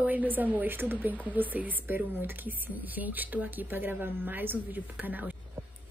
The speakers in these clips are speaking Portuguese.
Oi, meus amores, tudo bem com vocês? Espero muito que sim. Gente, tô aqui pra gravar mais um vídeo pro canal.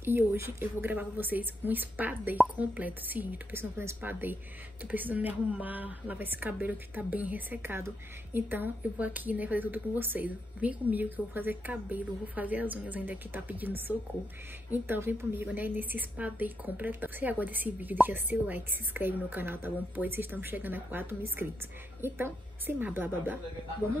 E hoje eu vou gravar pra vocês um spa day completo. Sim, tô precisando fazer um spa day. Tô precisando me arrumar, lavar esse cabelo que tá bem ressecado. Então eu vou aqui, né, fazer tudo com vocês. Vem comigo que eu vou fazer cabelo, vou fazer as unhas ainda que tá pedindo socorro. Então vem comigo, né, nesse spa day completo. Se você gosta desse vídeo, deixa seu like, se inscreve no canal, tá bom? Pois estamos chegando a 4 mil inscritos. Então, sem mais blá blá blá, vamos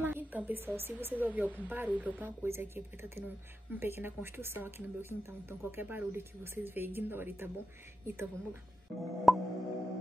lá. Então, pessoal, se vocês ouvirem algum barulho, alguma coisa aqui, é porque tá tendo uma pequena construção aqui no meu quintal. Então, qualquer barulho que vocês verem, ignore, tá bom? Então, vamos lá.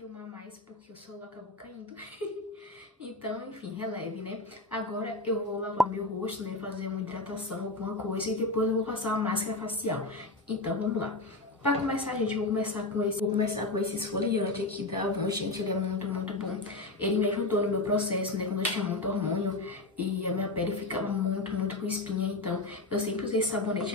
Filmar mais porque o celular acabou caindo. então, enfim, releve, né. Agora eu vou lavar meu rosto, né, fazer uma hidratação, alguma coisa. E depois eu vou passar uma máscara facial. Então, vamos lá. Pra começar, gente, eu vou começar com esse, vou começar com esse esfoliante aqui da Avon. Gente, ele é muito, muito bom. Ele me ajudou no meu processo, né, quando eu tinha muito hormônio e a minha pele ficava muito, muito com espinha. Então, eu sempre usei esse sabonete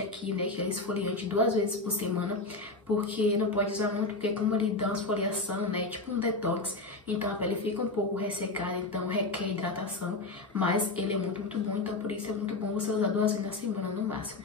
aqui, né, que é esfoliante duas vezes por semana, porque não pode usar muito, porque como ele dá uma esfoliação, né, tipo um detox, então a pele fica um pouco ressecada, então requer hidratação, mas ele é muito, muito bom, então por isso é muito bom você usar duas vezes na semana no máximo.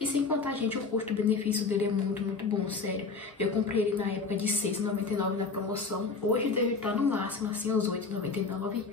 E sem contar, gente, o custo-benefício dele é muito, muito bom, sério. Eu comprei ele na época de R$6,99 na promoção. Hoje deve estar no máximo, assim, uns R$8,99.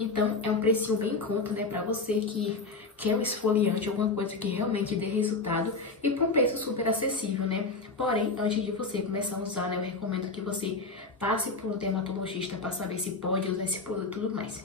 Então, é um precinho bem em conta, né, pra você que quer um esfoliante, alguma coisa que realmente dê resultado e por um preço super acessível, né? Porém, antes de você começar a usar, né, eu recomendo que você passe por um dermatologista para saber se pode usar esse produto e tudo mais.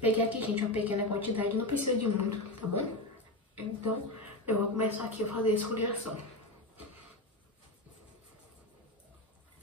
Peguei aqui, gente, uma pequena quantidade, não precisa de muito, tá bom? Então, eu vou começar aqui a fazer a esfoliação.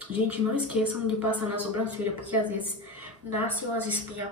Gente, não esqueçam de passar na sobrancelha, porque às vezes nascem umas espinhas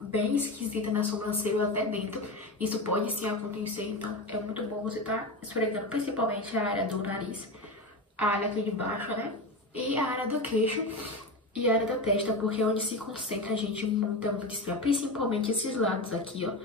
bem esquisitas na sobrancelha até dentro. Isso pode sim acontecer, então é muito bom você estar tá esfregando principalmente a área do nariz, a área aqui de baixo, né? E a área do queixo e a área da testa, porque é onde se concentra a gente muita, muita espinha, principalmente esses lados aqui, ó.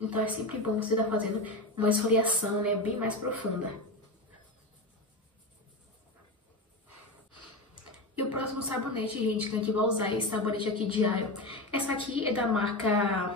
Então é sempre bom você estar tá fazendo uma esfoliação, né, bem mais profunda. E o próximo sabonete, gente, que a gente vai usar é esse sabonete aqui diário. Essa aqui é da marca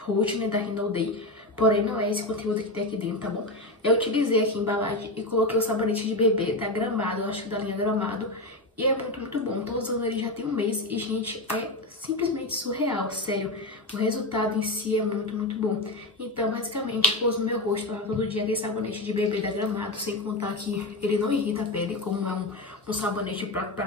Root, né, da Day. Porém, não é esse conteúdo que tem aqui dentro, tá bom? Eu utilizei aqui a embalagem e coloquei o sabonete de bebê da Gramado, acho que da linha Gramado. E é muito, muito bom. Tô usando ele já tem um mês e, gente, é simplesmente surreal, sério. O resultado em si é muito, muito bom. Então, basicamente, eu uso meu rosto todo dia aquele sabonete de bebê da Gramado, sem contar que ele não irrita a pele, como é um, um sabonete próprio pra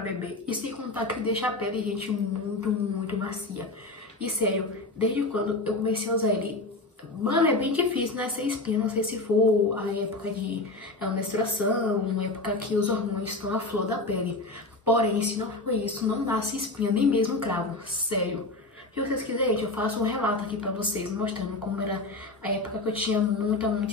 bebê. E sem contar que deixa a pele, gente, muito, muito macia. E sério, desde quando eu comecei a usar ele, Mano, é bem difícil né, espinha, não sei se for a época de é, menstruação, uma época que os hormônios estão à flor da pele. Porém, se não for isso, não nasce espinha, nem mesmo cravo, sério. Se vocês quiserem, eu faço um relato aqui pra vocês, mostrando como era a época que eu tinha muita, muita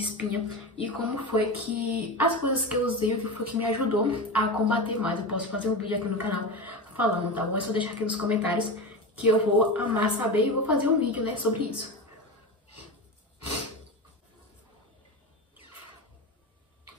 espinha e como foi que as coisas que eu usei, o que foi que me ajudou a combater mais. Eu posso fazer um vídeo aqui no canal falando, tá bom? É só deixar aqui nos comentários que eu vou amar saber e vou fazer um vídeo, né, sobre isso.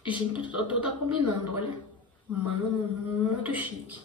Gente, eu tô toda combinando, olha. Mano, muito chique.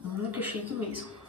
Muito chique mesmo.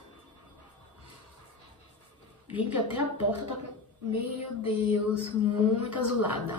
Gente, até a porta tá com... Meu Deus, muito azulada.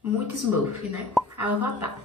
Muito smurf, né? Avatar.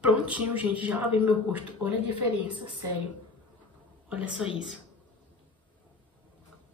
Prontinho, gente. Já lavei meu rosto. Olha a diferença, sério. Olha só isso.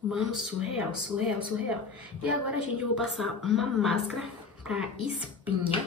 Mano, surreal, surreal, surreal. E agora, gente, eu vou passar uma máscara pra espinha.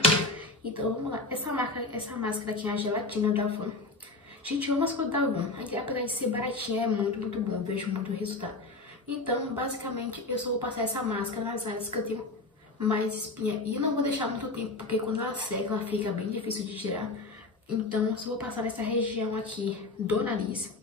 Então, vamos lá. Essa, marca, essa máscara aqui é a gelatina da Van. Gente, eu amo as coisas da Avon. Apesar de ser baratinha, é muito, muito bom. vejo muito resultado. Então, basicamente, eu só vou passar essa máscara nas áreas que eu tenho mais espinha. E não vou deixar muito tempo, porque quando ela seca, ela fica bem difícil de tirar. Então, eu só vou passar nessa região aqui do nariz.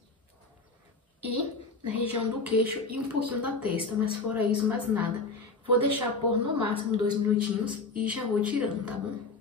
E na região do queixo e um pouquinho da testa, mas fora isso, mais nada. Vou deixar por no máximo dois minutinhos e já vou tirando, tá bom?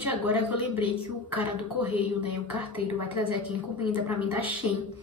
Gente, agora que eu lembrei que o cara do correio, né, o carteiro, vai trazer aqui encomenda pra mim da Shein.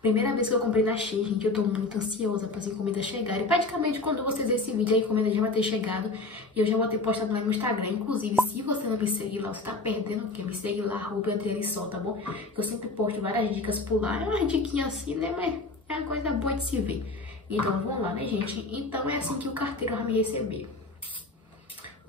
Primeira vez que eu comprei na Shein, gente, eu tô muito ansiosa para as encomendas chegarem. Praticamente quando vocês verem esse vídeo, a encomenda já vai ter chegado e eu já vou ter postado lá no Instagram. Inclusive, se você não me seguir lá, você tá perdendo o quê? Me segue lá, arroba Sol, tá bom? Eu sempre posto várias dicas por lá. É uma diquinha assim, né? Mas é uma coisa boa de se ver. Então, vamos lá, né, gente? Então, é assim que o carteiro vai me receber.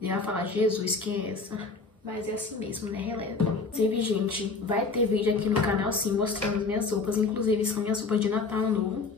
Ele vai falar, Jesus, quem é essa? Mas é assim mesmo, né? Releva. Inclusive, gente, vai ter vídeo aqui no canal sim mostrando minhas roupas. Inclusive, são minhas roupas de Natal novo.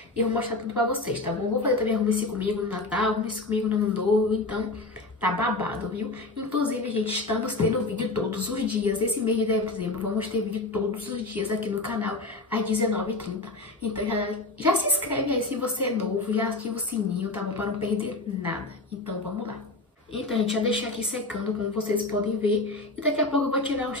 E eu vou mostrar tudo pra vocês, tá bom? Vou fazer também arrume-se comigo no Natal, arrume-se comigo no Ano Novo. Então, tá babado, viu? Inclusive, gente, estamos tendo vídeo todos os dias. Esse mês de dezembro, vamos ter vídeo todos os dias aqui no canal, às 19h30. Então, já, já se inscreve aí se você é novo, já ativa o sininho, tá bom? Pra não perder nada. Então, vamos lá. Então, gente, já deixei aqui secando, como vocês podem ver. E daqui a pouco eu vou tirar uns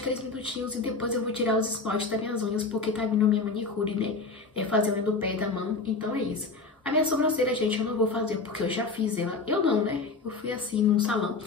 3 minutinhos e depois eu vou tirar os esmaltes das minhas unhas, porque tá vindo minha manicure, né? É fazendo do pé da mão, então é isso. A minha sobrancelha, gente, eu não vou fazer, porque eu já fiz ela. Eu não, né? Eu fui assim, num salão,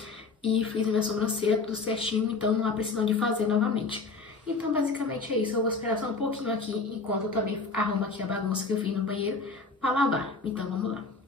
e fiz a minha sobrancelha tudo certinho, então não há precisão de fazer novamente. Então, basicamente é isso. Eu vou esperar só um pouquinho aqui, enquanto eu também arrumo aqui a bagunça que eu fiz no banheiro, pra lavar. Então, vamos lá.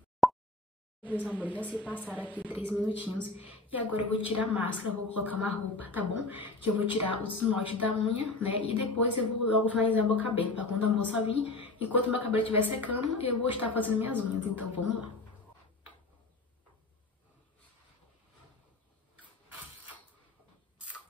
Meus amores, já se passaram aqui três minutinhos e agora eu vou tirar a máscara, vou colocar uma roupa, tá bom? Que eu vou tirar os esmalte da unha, né? E depois eu vou logo finalizar meu cabelo, pra quando a moça vir, enquanto meu cabelo estiver secando, eu vou estar fazendo minhas unhas, então vamos lá.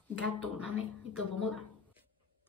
Gatona, né? Então vamos lá.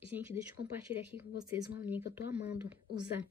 Gente, deixa eu compartilhar aqui com vocês uma linha que eu tô amando usar.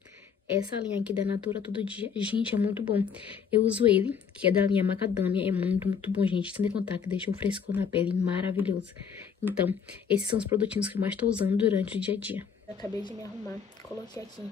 Essa linha aqui da Natura todo dia, gente, é muito bom. Eu uso ele, que é da linha Macadâmia, é muito, muito bom, gente. Sem contar que deixa um frescor na pele maravilhoso. Então, esses são os produtinhos que eu mais tô usando durante o dia a dia. Acabei de me arrumar, coloquei aqui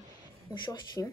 um shortinho,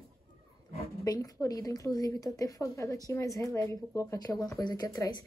bem florido. Inclusive, tá até folgado aqui, mas releve. Vou colocar aqui alguma coisa aqui atrás.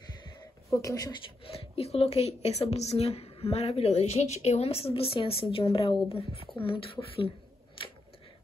Coloquei um shortinho. E coloquei essa blusinha maravilhosa. Gente, eu amo essas blusinhas assim, de ombro a ombro. Ficou muito fofinho.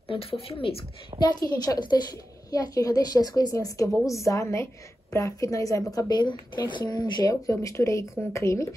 Muito fofinho mesmo. E aqui, gente, eu deixei, e aqui eu já deixei as coisinhas que eu vou usar, né? Pra finalizar meu cabelo. Tem aqui um gel que eu misturei com creme.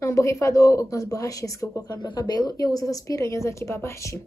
Um borrifador, algumas borrachinhas que eu vou colocar no meu cabelo. E eu uso essas piranhas aqui pra partir.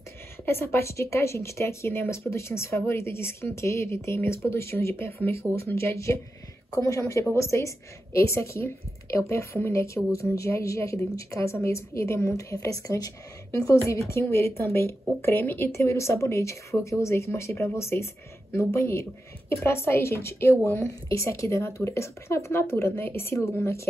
Nessa parte de cá, gente, tem aqui, né, meus produtinhos favoritos de skincare. Tem meus produtinhos de perfume que eu uso no dia a dia. Como eu já mostrei pra vocês, esse aqui é o perfume, né, que eu uso no dia a dia aqui dentro de casa mesmo. E ele é muito refrescante. Inclusive, tenho ele também o creme e tenho ele o sabonete, que foi o que eu usei, que mostrei pra vocês no banheiro. E pra sair, gente, eu amo esse aqui da Natura. Eu sou apaixonada Natura, né? Esse Luna aqui,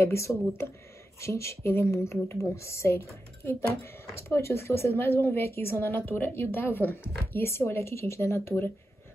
absoluta. Gente, ele é muito, muito bom, sério. Então, os produtos que vocês mais vão ver aqui são da Natura e o da Avon. E esse olho aqui, gente, da Natura,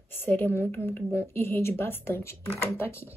sério, é muito, muito bom e rende bastante. Então, tá aqui.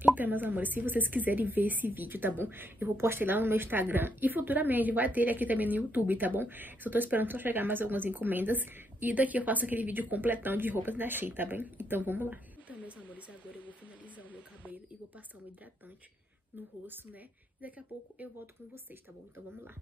Então, meus amores, se vocês quiserem ver esse vídeo, tá bom? Eu vou postar lá no meu Instagram e futuramente vai ter aqui também no YouTube, tá bom? Só tô esperando só chegar mais algumas encomendas e daqui eu faço aquele vídeo completão de roupas da Shein, tá bem? Então, vamos lá. Então, meus amores, agora eu vou finalizar o meu cabelo e vou passar um hidratante no rosto, né? E daqui a pouco eu volto com vocês, tá bom? Então, vamos lá.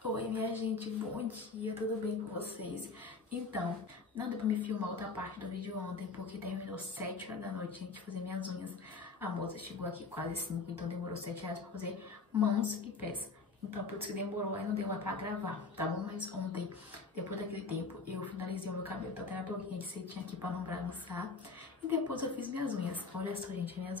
Oi, minha gente, bom dia, tudo bem com vocês? Então, não deu pra me filmar outra parte do vídeo ontem, porque terminou 7 horas da noite, gente, fazer minhas unhas. A moça chegou aqui quase 5, então demorou 7 horas pra fazer mãos e pés. Então, por isso que demorou, aí não deu mais pra gravar, tá bom? Mas ontem, depois daquele tempo, eu finalizei o meu cabelo, tô até na touquinha de cetim aqui pra não bagunçar. E depois eu fiz minhas unhas. Olha só, gente, minhas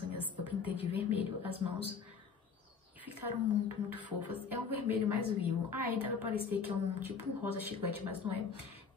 unhas, eu pintei de vermelho as mãos ficaram muito, muito fofas. É um vermelho mais vivo. Aí dá pra parecer que é um tipo um rosa chiclete, mas não é.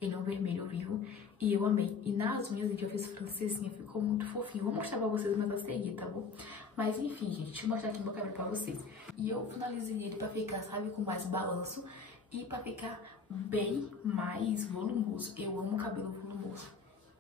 Ele é um vermelho vivo e eu amei. E nas unhas, gente, eu fiz francesinha, ficou muito fofinho. Vou mostrar pra vocês mais a seguir, tá bom? Mas enfim, gente, deixa eu mostrar aqui meu cabelo pra vocês. E eu finalizei ele pra ficar, sabe, com mais balanço e pra ficar bem mais volumoso. Eu amo cabelo volumoso.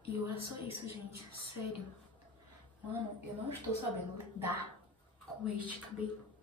E olha só isso, gente, sério. Mano, eu não estou sabendo lidar com este cabelo.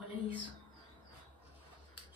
Olha isso.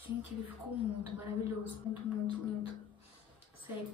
Gente, ele ficou muito maravilhoso, muito, muito lindo. Sério.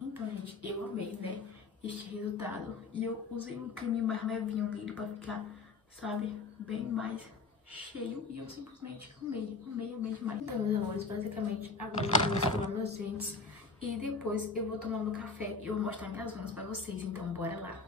Então, gente, eu amei, né, este resultado. E eu usei um creme mais levinho nele pra ficar, sabe, bem mais cheio. E eu simplesmente amei, amei, amei demais. Então, meus amores, basicamente, agora eu vou escovar meus dentes. E depois eu vou tomar meu café e eu vou mostrar minhas unhas pra vocês. Então, bora lá.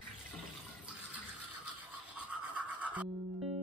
Então,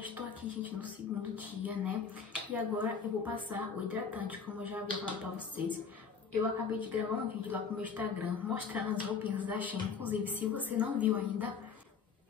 estou aqui, gente, no segundo dia, né? E agora eu vou passar o hidratante, como eu já havia falado pra vocês. Eu acabei de gravar um vídeo lá pro meu Instagram, mostrando as roupinhas da Shein. Inclusive, se você não viu ainda,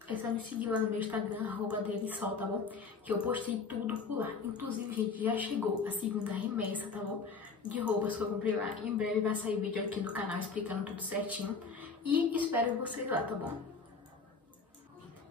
é só me seguir lá no meu Instagram, arroba delisol, tá bom? Que eu postei tudo por lá. Inclusive, gente, já chegou a segunda remessa, tá bom? De roupas que eu comprei lá. Em breve vai sair vídeo aqui no canal explicando tudo certinho. E espero vocês lá, tá bom?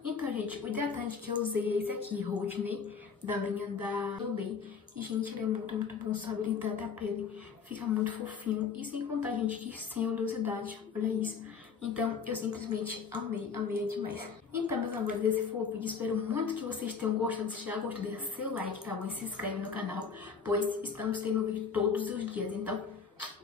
Então, gente, o hidratante que eu usei é esse aqui, Rodney, da linha da Olay. E, gente, ele é muito, muito bom, sabe? Ele hidrata a pele, fica muito fofinho. E sem contar, gente, que sem oleosidade, olha isso. Então, eu simplesmente amei, amei demais. Então, meus amores, esse foi o vídeo. Espero muito que vocês tenham gostado. Se já gostou, deixa seu like, tá bom? E se inscreve no canal, pois estamos tendo vídeo todos os dias. Então,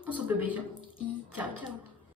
um super beijo e tchau, tchau.